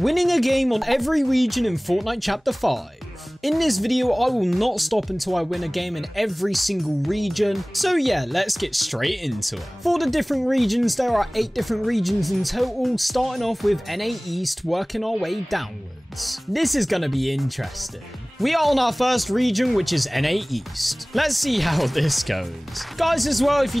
Winning a game on every region in Fortnite Chapter 5. In this video, I will not stop until I win a game in every single region. So yeah, let's get straight into it. For the different regions, there are 8 different regions in total, starting off with NA East, working our way downwards. This is to be interesting. We are on our first region, which is NA East. Let's see how this goes. Guys, as well, if you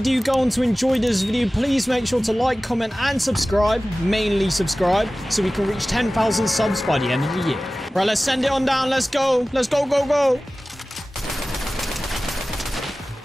do go on to enjoy this video, please make sure to like, comment, and subscribe. Mainly subscribe, so we can reach 10,000 subs by the end of the year. Right, let's send it on down. Let's go. Let's go, go, go.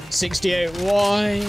68Y.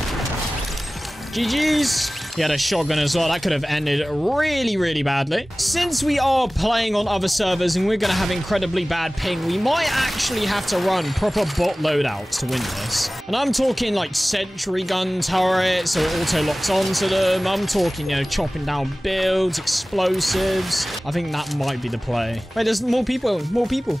GG's. He had a shotgun as well. That could have ended really, really badly. Since we are playing on other servers and we're going to have incredibly bad ping, we might actually have to run proper bot loadouts to win this. And I'm talking like sentry gun turrets, so it auto locks onto them. I'm talking, you know, chopping down builds, explosives. I think that might be the play. Wait, there's more people. More people.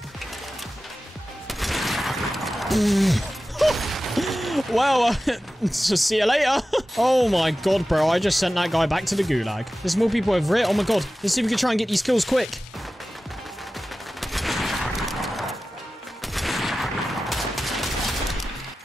well, uh, see you later. Oh my god, bro. I just sent that guy back to the gulag. There's more people over here. Oh my god. Let's see if we can try and get these kills quick.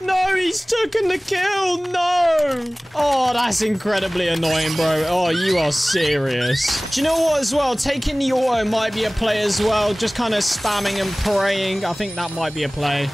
No, he's taken the kill. No. Oh, that's incredibly annoying, bro. Oh, you are serious. Do you know what as well? Taking the auto might be a play as well. Just kind of spamming and praying. I think that might be a play.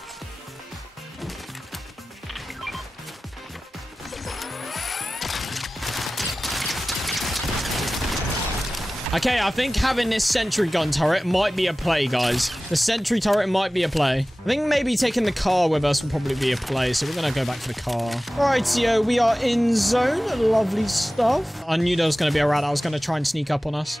Okay, I think having this sentry gun turret might be a play, guys. The sentry turret might be a play. I think maybe taking the car with us will probably be a play, so we're going to go back to the car. All right, Tio, we are in zone. Lovely stuff. I knew there was going to be a rat I was going to try and sneak up on us.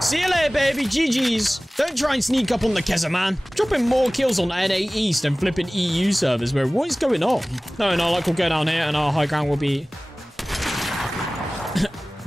See you later, baby. GG's. Don't try and sneak up on the Kezza, man. Dropping more kills on NA East and flipping EU servers, bro. What is going on? No, no, like we'll go down here and our high ground will be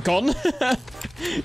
gone.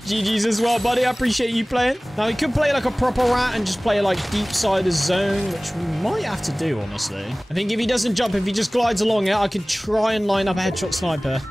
GG's as well, buddy. I appreciate you playing. Now, we could play like a proper rat and just play like deep side of zone, which we might have to do, honestly. I think if he doesn't jump, if he just glides along it, I could try and line up a headshot sniper.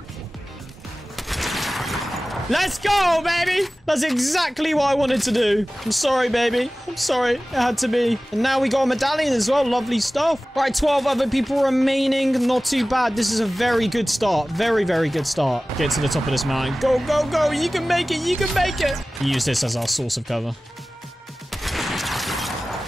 Let's go, baby. That's exactly what I wanted to do. I'm sorry, baby. I'm sorry. It had to be. And now we got a medallion as well. Lovely stuff. Right, 12 other people remaining. Not too bad. This is a very good start. Very, very good start. Get to the top of this mountain. Go, go, go. You can make it. You can make it. Use this as our source of cover.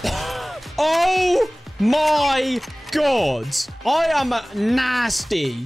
oh my god. I am nasty.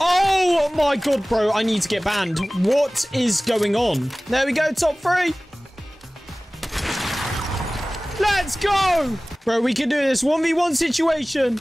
Oh my god, bro. I need to get banned. What is going on? There we go. Top three. Let's go. Bro, we can do this. 1v1 situation.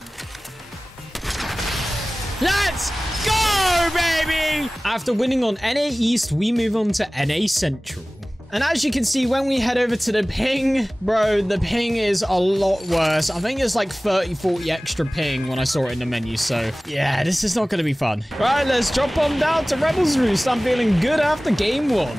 Let's go, baby. After winning on NA East, we move on to NA Central. And as you can see, when we head over to the ping, bro, the ping is a lot worse. I think it's like 30, 40 extra ping when I saw it in the menu. So yeah, this is not going to be fun. Right, let's drop on down to Rebels Roost. I'm feeling good after game one.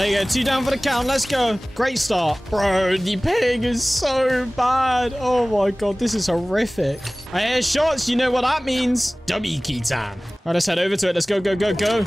There you go. Two down for the count. Let's go. Great start. Bro, the ping is so bad. Oh my god. This is horrific. I hear shots. You know what that means. W key time. All right, let's head over to it. Let's go, go, go, go.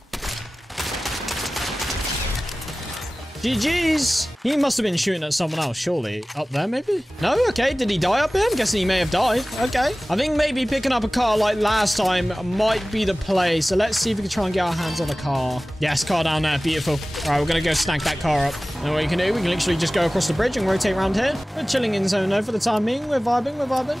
GG's. He must have been shooting at someone else, surely. Up there, maybe? No? Okay. Did he die up there? I'm guessing he may have died. Okay. I think maybe picking up a car like last time might be the play. So let's see if we can try and get our hands on a car. Yes, car down there. Beautiful. All right, we're going to go snag that car up. And what you can do, we can literally just go across the bridge and rotate around here. We're chilling in zone though for the time being. We're vibing. We're vibing.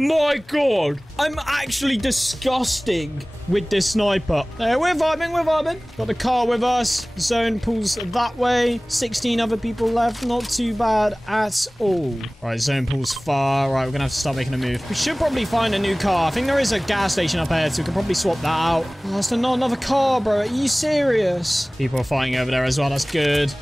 My god. I'm actually disgusting with this sniper. Uh, we're vibing, we're vibing. Got the car with us. Zone pulls that way. 16 other people left. Not too bad at all. Right, zone pulls far. Right, we're gonna have to start making a move. We should probably find a new car. I think there is a gas station up ahead, so we can probably swap that out. Oh, that's not another car, bro. Are you serious? People are fighting over there as well. That's good.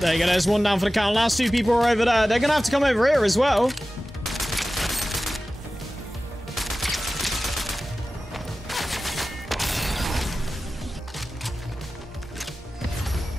There you go. There's one down for the count. Last two people are over there. They're going to have to come over here as well.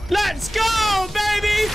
Let's go, baby!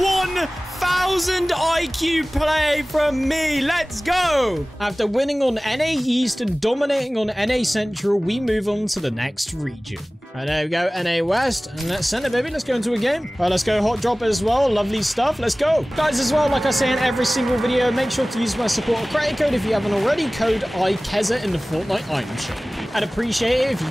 1,000 IQ play from me. Let's go. After winning on NA East and dominating on NA Central, we move on to the next region. Right, there we go, NA West, and let's send it, baby. Let's go into a game. All right, let's go hot drop as well. Lovely stuff. Let's go. Guys, as well, like I say in every single video, make sure to use my support credit code if you haven't already. Code IKEZZA in the Fortnite Item Shop. I'd appreciate it if you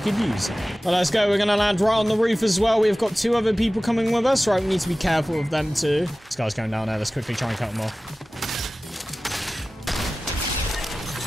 could use it. Well, let's go. We're going to land right on the roof as well. We've got two other people coming with us. Right, we need to be careful of them too. This guy's going down there. Let's quickly try and cut him off.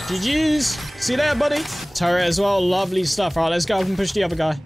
GG's. See you there, buddy. Turret as well. Lovely stuff. All right, let's go up and push the other guy.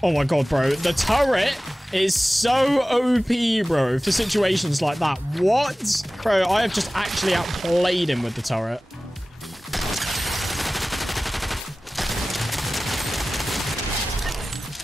Oh my god, bro. The turret is so OP, bro, for situations like that. What? Bro, I have just actually outplayed him with the turret.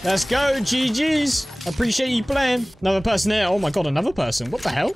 Let's go, GG's. Appreciate you playing. Another person here. Oh my god, another person. What the hell?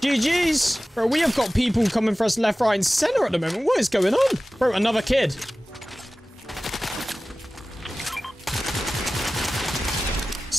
GG's. Bro, we have got people coming for us left, right, and center at the moment. What is going on? Bro, another kid.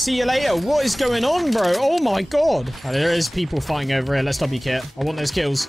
See you later. What is going on, bro? Oh my god. Oh, there is people fighting over here. Let's be kit. I want those kills.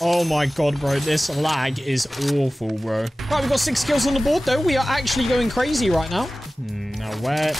Oh my god, bro. This lag is awful, bro. Right, we've got six kills on the board, though. We are actually going crazy right now. Hmm, now where...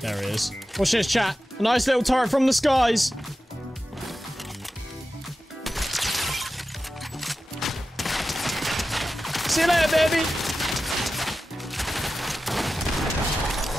There it is. Watch this, chat. A nice little turret from the skies. See you later, baby.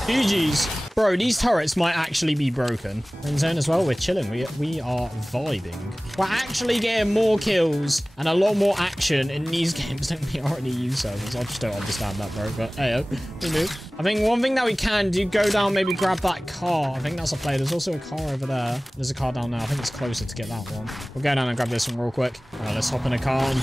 GG's. Bro, these turrets might actually be broken. In zone as well, we're chilling. We, we are vibing. We're actually getting more kills and a lot more action in these games than we already use servers. I just don't understand that, bro. But hey, oh, we move. I think one thing that we can do, go down, maybe grab that car. I think that's a play. There's also a car over there. There's a car down there. I think it's closer to get that one. We'll go down and grab this one real quick. All right, let's hop in a car and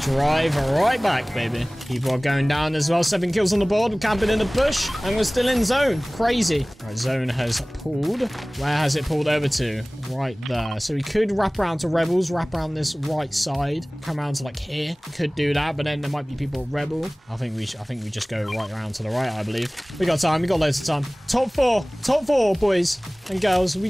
drive right back, baby. People are going down as well. Seven kills on the board. We're camping in the bush and we're still in zone. Crazy. All right, zone has pulled. Where has it pulled over to? Right there. So we could wrap around to Rebels, wrap around this right side, come around to like here. Could do that, but then there might be people Rebel. I think we I think we just go right around to the right, I believe. We got time. We got loads of time. Top four. Top four, boys and girls. We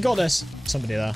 got this. Somebody there.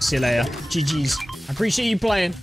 See you later. GG's. I appreciate you playing.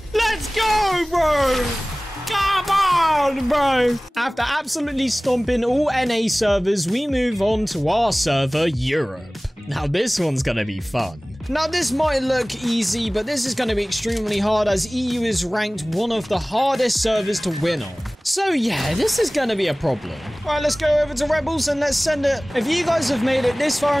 Let's go, bro! Come on, bro! After absolutely stomping all NA servers, we move on to our server, Europe. Now, this one's gonna be fun. Now, this might look easy, but this is going to be extremely hard as EU is ranked one of the hardest servers to win on. So yeah, this is going to be a problem. All right, let's go over to Rebels and let's send it. If you guys have made it this far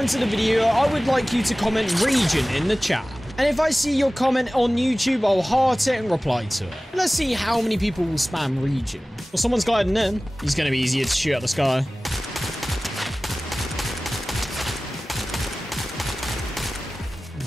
into the video, I would like you to comment region in the chat. And if I see your comment on YouTube, I'll heart it and reply to it. Let's see how many people will spam region. Well, someone's gliding in. He's going to be easier to shoot out the sky.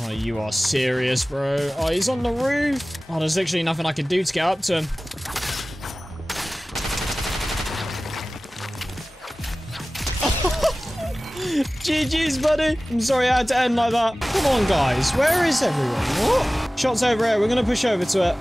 Oh, you are serious, bro. Oh, he's on the roof. Oh, there's literally nothing I can do to get up to him. GG's, buddy. I'm sorry I had to end like that. Come on, guys. Where is everyone? What? Shots over here. We're going to push over to it.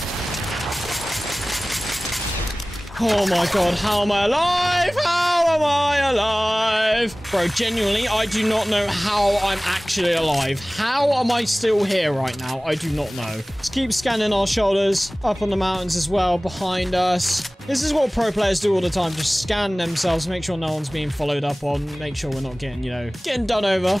Oh my god, how am I alive? How am I alive? Bro, genuinely, I do not know how I'm actually alive. How am I still here right now? I do not know. Let's keep scanning our shoulders, up on the mountains as well, behind us. This is what pro players do all the time. Just scan themselves, make sure no one's being followed up on, make sure we're not getting, you know, getting done over.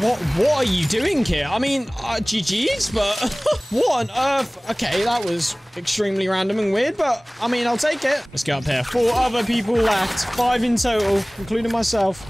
What what are you doing here? I mean, uh, GG's, but what on earth? Okay, that was extremely random and weird, but I mean, I'll take it. Let's go up here. Four other people left. Five in total, including myself.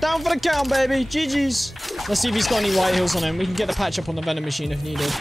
Down for the count, baby. GG's. Let's see if he's got any white heels on him. We can get the patch up on the vending machine if needed.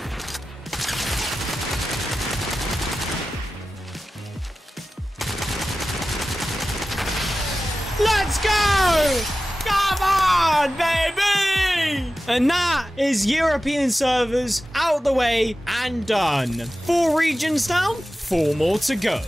Let's go! Come on, baby! And that is European servers out the way and done. Four regions down, four more to go.